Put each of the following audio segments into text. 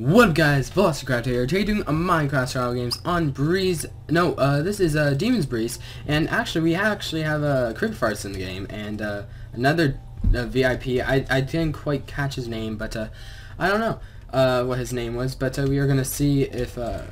What up guys, Velocicraft here, today doing a Minecraft style games on Breeze, no, uh, this is, uh, Demon's Breeze, and actually, we actually have, uh, Creeper Farts in the game, and, uh, another, uh, VIP, I, I didn't quite catch his name, but, uh, I don't know, uh, what his name was, but, uh, we are gonna see if, uh,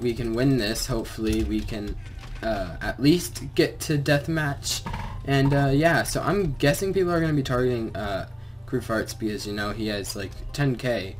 we can win this, hopefully we can, uh, at least get to deathmatch, and, uh, yeah, so I'm guessing people are gonna be targeting, uh, Creeper Farts because, you know, he has, like, 10k,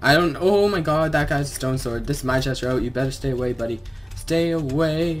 I don't. Oh my God, that guy's a stone sword. This is my chest route. You better stay away, buddy. Stay away.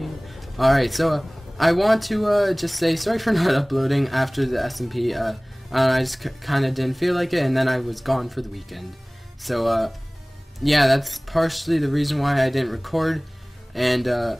All right, so uh, I want to uh, just say sorry for not uploading after the SMP. Uh, I just kind of didn't feel like it, and then I was gone for the weekend. So uh, yeah, that's partially the reason why I didn't record. And uh,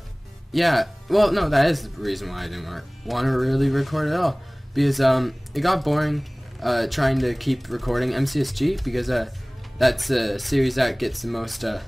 yeah, well, no, that is the reason why I didn't want to really record at all because um, it got boring uh, trying to keep recording MCSG because uh that's a series that gets the most uh,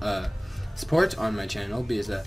uh, support on my channel because uh,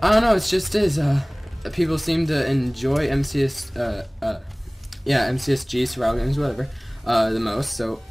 I don't know, it's just is uh, people seem to enjoy MCS uh, uh, yeah MCSG survival games whatever uh, the most. So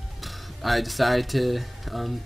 I decided to um,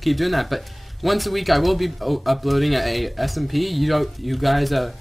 keep doing that. But once a week I will be uploading a SMP you don't you guys uh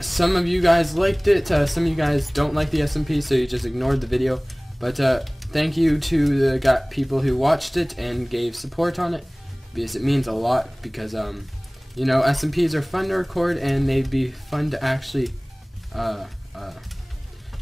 some of you guys liked it uh, some of you guys don't like the SMP so you just ignored the video. But uh, thank you to the got people who watched it and gave support on it because it means a lot because um you know SMPs are fun to record and they'd be fun to actually uh, uh,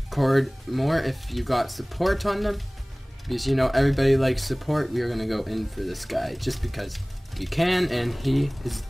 record more if you got support on them. Because you know everybody likes support. We are gonna go in for this guy just because we can and he is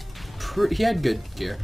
he had good gear.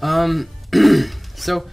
Um so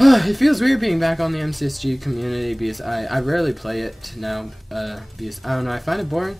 it feels weird being back on the MCSG community because I, I rarely play it now uh, because I don't know I find it boring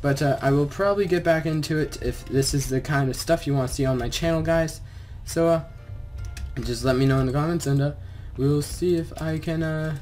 but uh, I will probably get back into it if this is the kind of stuff you want to see on my channel guys. So uh, just let me know in the comments and uh, we'll see if I can uh,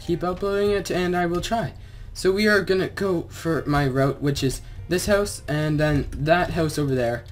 keep uploading it and I will try. So we are gonna go for my route which is this house and then that house over there.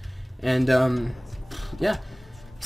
And um yeah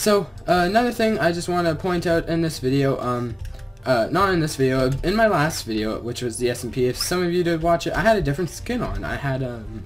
so, uh, another thing I just want to point out in this video, um, uh, not in this video, in my last video, which was the SMP, if some of you did watch it, I had a different skin on. I had, um,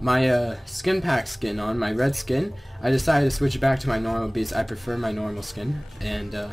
my, uh, skin pack skin on, my red skin. I decided to switch it back to my normal because I prefer my normal skin, and, uh,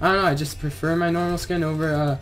I don't know, I just prefer my normal skin over, uh,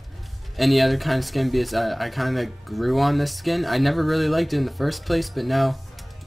any other kind of skin because I, I kind of grew on this skin. I never really liked it in the first place, but now,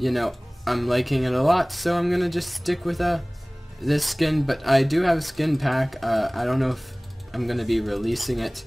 you know, I'm liking it a lot, so I'm gonna just stick with uh, this skin, but I do have a skin pack. Uh, I don't know if I'm gonna be releasing it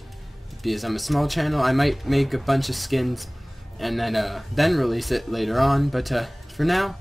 because I'm a small channel. I might make a bunch of skins and then uh, then release it later on, but uh, for now,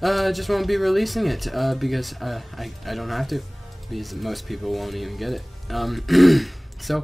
uh, just won't be releasing it uh, because uh, I, I don't have to because most people won't even get it. Um, so,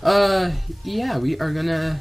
uh, yeah, we are gonna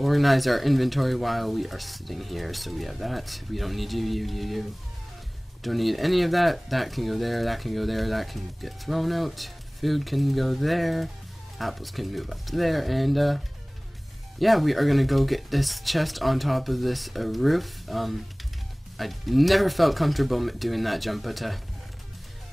organize our inventory while we are sitting here. So we have that. We don't need you, you, you, you. Don't need any of that. That can go there, that can go there, that can get thrown out. Food can go there. Apples can move up there. And, uh, yeah, we are going to go get this chest on top of this uh, roof. Um, I never felt comfortable doing that jump, but, uh,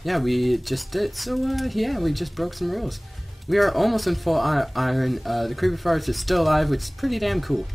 yeah, we just did. So, uh, yeah, we just broke some rules. We are almost in full iron. Uh, the Creeper Farts is still alive, which is pretty damn cool.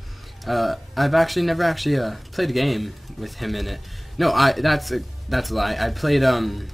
Uh, I've actually never actually uh, played a game with him in it. No, I that's a that's a lie. I played um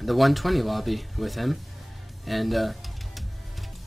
the 120 lobby with him, and uh,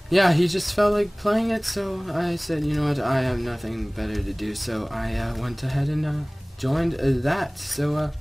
yeah, he just felt like playing it. So I said, you know what, I have nothing better to do. So I uh, went ahead and uh, joined that. So uh,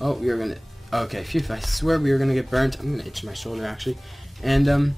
oh, we are gonna okay. Phew, I swear we are gonna get burnt. I'm gonna itch my shoulder actually, and um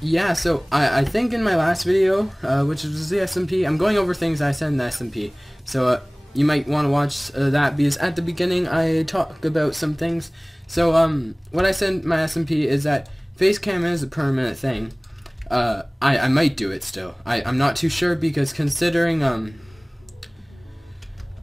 yeah, so I, I think in my last video, uh, which was the SMP, I'm going over things I said in the SMP. So uh, you might want to watch uh, that because at the beginning I talk about some things. So um, what I said in my SMP is that face cam is a permanent thing. Uh, I, I might do it still. I, I'm not too sure because considering, um,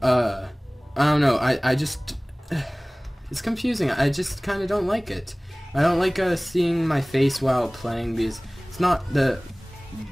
uh, I don't know, I, I just, it's confusing. I just kind of don't like it. I don't like uh, seeing my face while playing because it's not the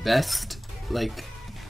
best. Like,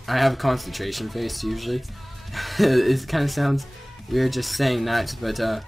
I have a concentration face usually. it kind of sounds weird just saying that, but uh,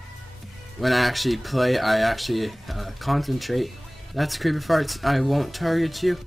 when I actually play, I actually uh, concentrate. That's Creeper Farts. I won't target you.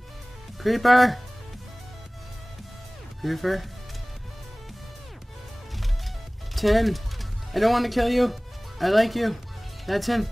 Creeper! Creeper. Tim, I don't want to kill you. I like you. That's him.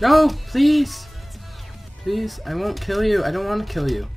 No, please. Please, I won't kill you. I don't want to kill you.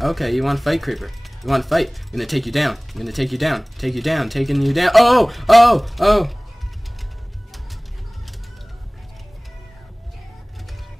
Okay, you want to fight, Creeper. You want to fight? I'm gonna take you down. I'm gonna take you down. Take you down. Taking you down. Oh! Oh! Oh!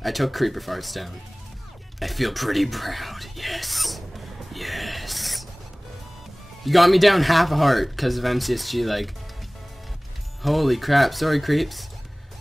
I took Creeper Farts down. I feel pretty proud. Yes. Yes. You got me down half a heart because of MCSG, like. Holy crap. Sorry, creeps.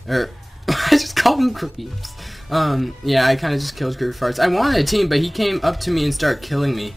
I called them creeps. Um, yeah, I kind of just killed Creeper Farts. I wanted a team, but he came up to me and started killing me.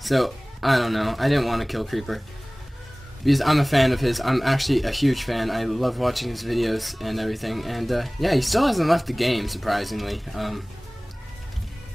So, I don't know. I didn't want to kill Creeper. Because I'm a fan of his. I'm actually a huge fan. I love watching his videos and everything. And, uh, yeah, he still hasn't left the game, surprisingly. Um,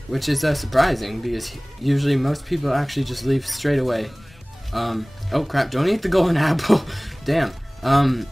which is uh, surprising, because he, usually most people actually just leave straight away. Um, oh crap, don't eat the golden apple. Damn. Um,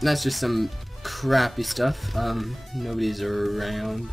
that's just some crappy stuff. Um, nobody's around.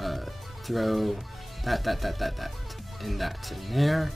Uh, throw that, that, that, that, that, and that in there.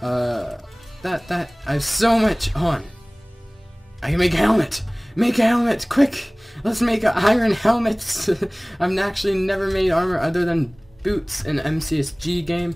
Uh, that, that, I have so much on. I can make a helmet! Make a helmet! Quick! Let's make a iron helmets! I've actually never made armor other than boots in MCSG game.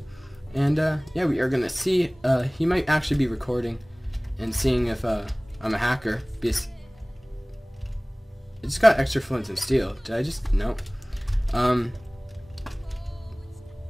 And, uh, yeah, we are gonna see, uh, he might actually be recording and seeing if, uh, I'm a hacker. Because I just got extra flints and steel. Did I just, nope. Um,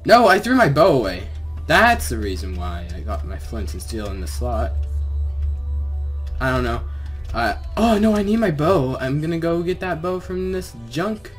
no, I threw my bow away. That's the reason why I got my flints and steel in the slot. I don't know. Uh, oh no, I need my bow. I'm gonna go get that bow from this junk.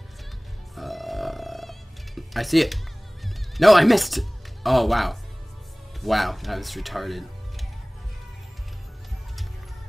Uh, I see it. No, I missed. Oh wow, wow, that was retarded.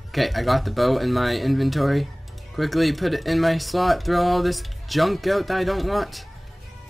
Okay, I got the bow in my inventory. Quickly put it in my slot. Throw all this junk out that I don't want.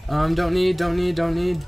Um, don't need, don't need, don't need.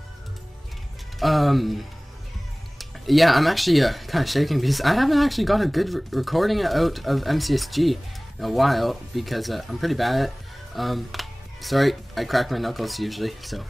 Um, yeah, I'm actually uh, kind of shaking because I haven't actually got a good re recording out of MCSG in a while because uh, I'm pretty bad at it. Um, sorry, I crack my knuckles usually, so.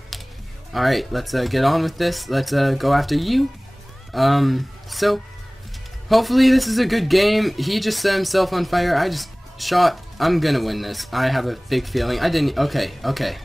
Alright, let's uh, get on with this. Let's uh, go after you. Um, so, hopefully this is a good game. He just set himself on fire. I just shot. I'm gonna win this. I have a big feeling. I didn't. Okay, okay.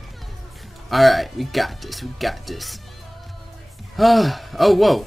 Alright, we got this. We got this. oh, oh, whoa.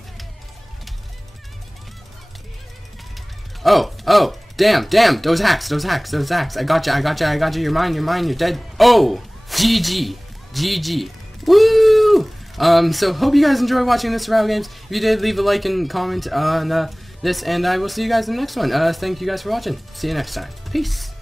Oh, oh, damn, damn, those hacks, those hacks, those hacks. I got you, I got you, I got you. You're mine, you're mine, you're dead. Oh, GG, GG. Woo! Um, so hope you guys enjoy watching this survival games. If you did, leave a like and comment on uh, this, and I will see you guys in the next one. Uh, thank you guys for watching. See you next time. Peace.